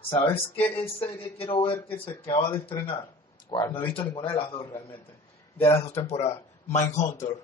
¿Sabes qué serie quiero ver que se acaba de estrenar? ¿Cuál? No he visto ninguna de las dos realmente. De las dos temporadas. Mindhunter.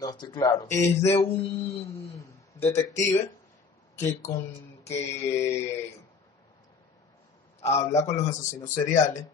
No estoy claro. Es de un detective que con que habla con los asesinos seriales.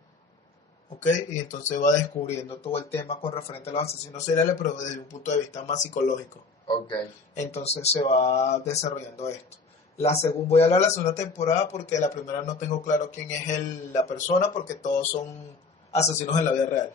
¿Ok? Y entonces va descubriendo todo el tema con referente a los asesinos seriales, pero desde un punto de vista más psicológico. Ok, entonces se va desarrollando esto. La segunda, voy a hablar de la segunda temporada porque la primera no tengo claro quién es el- la persona porque todos son asesinos en la vida real.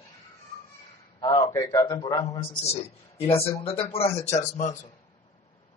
Ah, ok, cada temporada es un asesino. Sí. Y la segunda temporada es de Charles Manson.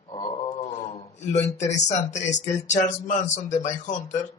Oh, Lo interesante es que el Charles Manson de My Hunter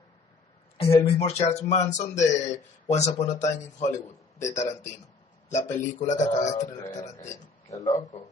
es el mismo Charles Manson de Once Upon a Time in Hollywood, de Tarantino. La película que acaba de ah, estrenar Tarantino. Qué loco.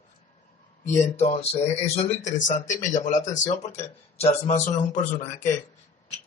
Y entonces, eso es lo interesante y me llamó la atención porque Charles Manson es un personaje que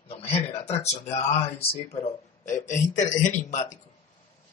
no me genera atracción de, ay, sí, pero eh, es, inter- es enigmático.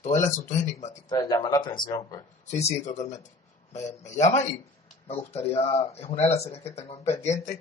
Todo el asunto es enigmático. Te llama la atención, pues. Sí, sí, totalmente. Me, me llama y me gustaría, es una de las series que tengo en pendiente.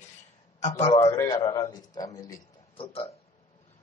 Lo Aparte, voy a agregar a la lista, a mi lista. total.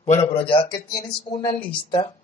Bueno, pero ya que tienes una lista,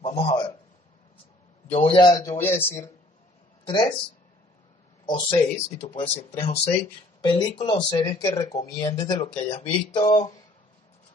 vamos a ver. Yo voy a, yo voy a decir tres o seis, y tú puedes decir tres o seis películas o series que recomiendes de lo que hayas visto.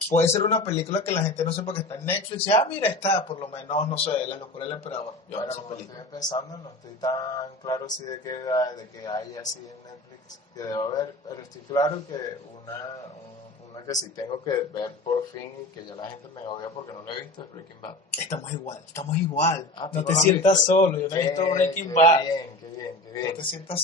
Puede ser una película que la gente no sepa que está en Netflix. Y, ah, mira, está, por lo menos, no sé, La locura del emperador. Yo como película. estoy empezando, no estoy tan claro si de que, de que hay así en Netflix que debo ver, pero estoy claro que una, un- una que sí tengo que ver por fin y que ya la gente me odia porque no la he visto es Breaking Bad. Estamos igual, estamos igual. Ah, ¿tú no no te sientas visto? solo, yo no he visto Qué- Breaking qué Bad. bien, qué bien, qué No bien. te sientas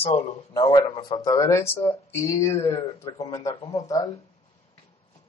solo. No, bueno, me falta ver esa y eh, recomendar como tal,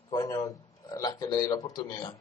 coño, a las que le di la oportunidad.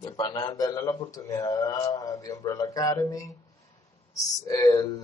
De pana, darle la oportunidad a The Umbrella Academy, el,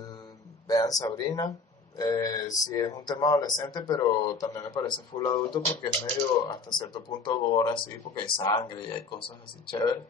vean Sabrina, eh, sí es un tema adolescente, pero también me parece full adulto porque es medio hasta cierto punto gore así, porque hay sangre y hay cosas así chéveres.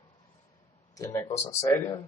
Tiene cosas serias.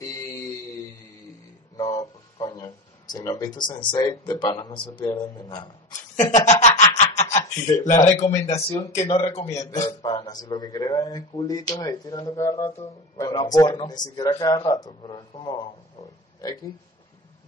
Y no, pues coño, si no han visto Sensei, de panas no se pierden de nada. La recomendación que no recomiendo. De panas, si lo que quieren es culitos ahí tirando cada rato, bueno, Pero ni, porno. si- ni siquiera cada rato, pero es como X,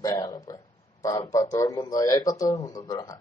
véanlo pues, para todo el mundo, ahí hay para todo el mundo, pero ajá.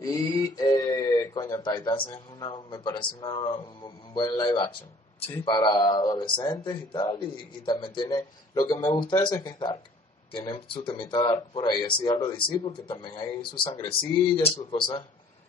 Y, eh, coño, Titans es una, me parece una, un, un buen live action Sí. para adolescentes y tal, y, y también tiene, lo que me gusta de eso es que es dark, tiene su temita dark por ahí, así a lo DC, porque también hay sus sangrecillas, sus cosas,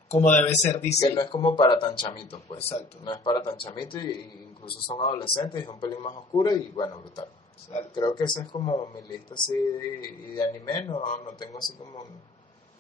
Como debe ser, dice. que no es como para tan chamitos, pues, Exacto. no es para tan chamitos, y, y incluso son adolescentes, es un pelín más oscuro, y bueno, brutal. Creo que esa es como mi lista así, y de anime, no, no tengo así como,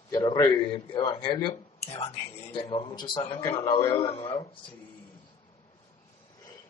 quiero revivir Evangelio, Evangelio. tengo muchos años que no la veo de nuevo, Sí.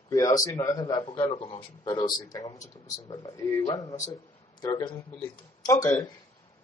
Cuidado si no es de la época de Locomotion, pero sí tengo mucho tiempo sin verla. Y bueno, no sé, creo que esa es mi lista Ok. de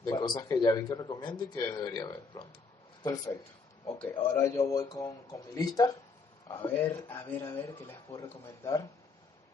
Bueno. cosas que ya vi que recomiendo y que debería ver pronto. Perfecto. Ok, ahora yo voy con, con mi lista. A ver, a ver, a ver, ¿qué les puedo recomendar?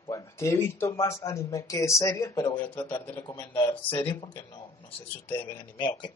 Bueno, es que he visto más anime que series, pero voy a tratar de recomendar series porque no, no sé si ustedes ven anime o qué.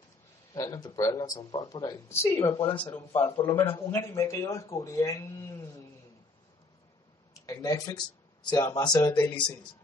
Bueno, te puedes lanzar un par por ahí. Sí, me pueden hacer un par. Por lo menos un anime que yo descubrí en, en Netflix se llama Seven Daily Sins.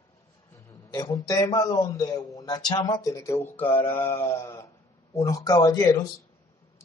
Es un tema donde una chama tiene que buscar a unos caballeros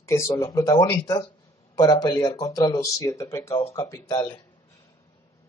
que son los protagonistas para pelear contra los siete pecados capitales.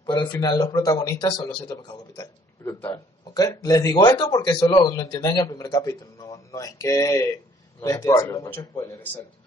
Pero al final los protagonistas son los siete pecados capitales. Brutal. ¿Ok? Les digo esto porque eso lo, entienden en el primer capítulo. No, no es que No les es estoy haciendo spoiler, pues. mucho spoiler, exacto.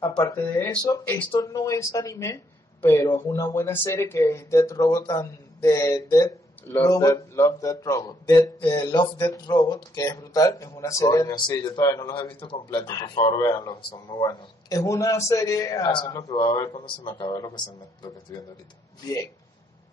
Aparte de eso, esto no es anime, pero es una buena serie que es Dead Robot and de Dead Love, Robot. Dead, Love Dead Robot. Dead, eh, Love Dead Robot, que es brutal, es una serie, Coño, sí, yo todavía no los he visto completos, por favor véanlos, son muy buenos. es una serie ah, Eso es lo que voy a ver cuando se me acabe lo que, se me- lo que estoy viendo ahorita. bien.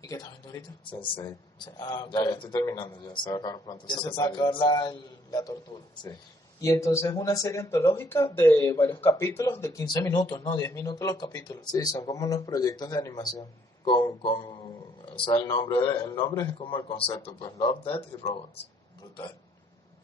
¿Y qué estás viendo ahorita? Sensei. Ah. Ya, ya estoy terminando, ya se va a acabar pronto. Ya se va a acabar la, el- la tortura. Sí. Y entonces es una serie antológica de varios capítulos, de 15 minutos, ¿no? 10 minutos los capítulos. Sí, son como unos proyectos de animación. Con, con, o sea, el nombre, de- el nombre es como el concepto, pues Love, Death y Robots. Brutal.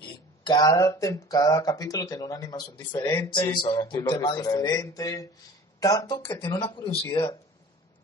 Y cada, tem- cada capítulo tiene una animación diferente, Sí, son un tema diferentes. diferente. Tanto que tiene una curiosidad.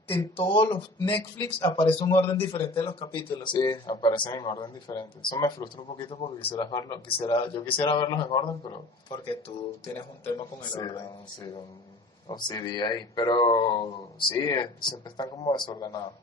En todos los Netflix aparece un orden diferente de los capítulos. Sí, aparecen en orden diferente. Eso me frustra un poquito porque quisiera verlo, quisiera, yo quisiera verlos en orden, pero Porque tú tienes un tema con el sí, orden. sí, un OCD ahí. Pero sí, eh, siempre están como desordenados.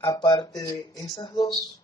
Aparte de esas dos,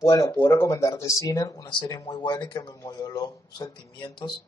bueno, puedo recomendarte Sinner, una serie muy buena y que me movió los sentimientos.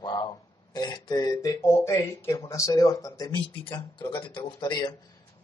Wow. Este, de OA, que es una serie bastante mística, creo que a ti te gustaría,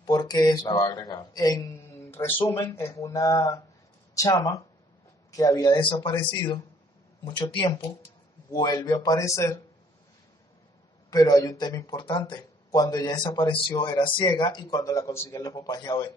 porque es, La va a agregar. en resumen, es una chama que había desaparecido mucho tiempo, vuelve a aparecer, pero hay un tema importante. Cuando ella desapareció era ciega y cuando la consiguen los papás ya ven.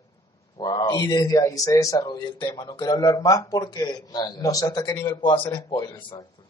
Wow. Y desde ahí se desarrolla el tema. No quiero hablar más porque Ah, no sé hasta qué nivel puedo hacer spoilers. Exacto.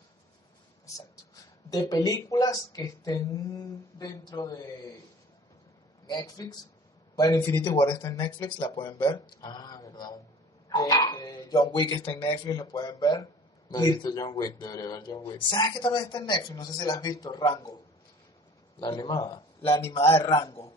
Exacto. De películas que estén dentro de Netflix. Bueno, Infinity War está en Netflix, la pueden ver. Ah, verdad. Este, John Wick está en Netflix, la pueden ver. No he visto John Wick, debería ver John Wick. ¿Sabes que también está en Netflix? No sé si la has visto, Rango. La animada. La animada de Rango.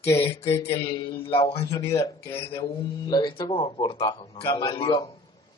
Que es que, que el- la voz es Johnny Depp, que es de un La he visto como por tajos, ¿no? camaleón.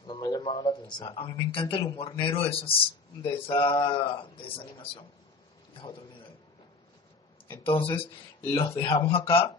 No me ha llamado la atención. A mí me encanta el humor negro de, esas, de, esa, de esa animación. Es otro nivel. Entonces, los dejamos acá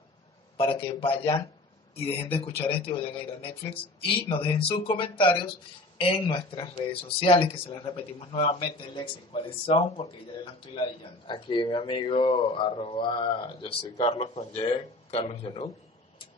para que vayan y dejen de escuchar esto y vayan a ir a Netflix y nos dejen sus comentarios en nuestras redes sociales, que se las repetimos nuevamente, Lexi, cuáles son, porque ya las estoy ladillando. Aquí mi amigo, arroba, yo soy Carlos con Y, Carlos Yanuk.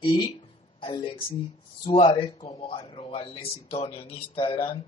Y Alexis Suárez como arroba Lecitonio en Instagram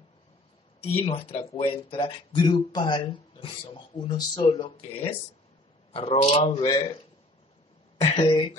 y nuestra cuenta grupal, donde somos uno solo, que es Arroba B, de,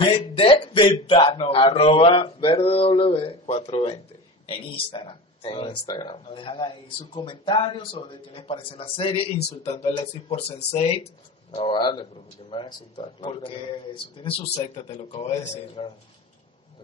de, de Vedano. arroba verdew420. en Instagram. en Instagram. Nos dejan ahí sus comentarios sobre qué les parece la serie, insultando a Alexis por Sense8, No vale, pero ¿por qué me vas a insultar? Claro que porque eso tiene su secta, te lo acabo de no. decir. Claro.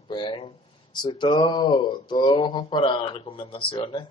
Pueden- Soy todo, todo ojos para recomendaciones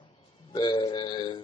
de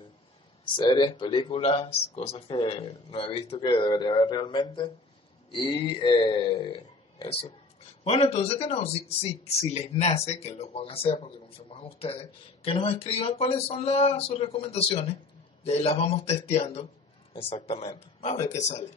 series, películas, cosas que no he visto que debería ver realmente. Y eh, eso. Bueno, entonces que nos, si, si, si les nace, que lo van a hacer porque confiamos en ustedes, que nos escriban cuáles son las, sus recomendaciones, y ahí las vamos testeando Exactamente. a ver qué sale.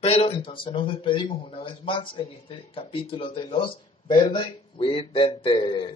Pero entonces nos despedimos una vez más en este capítulo de Los Verde. Cuídate.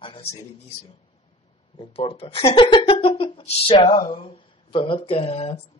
Ah, no, ese es el inicio. No importa. Chao. Podcast.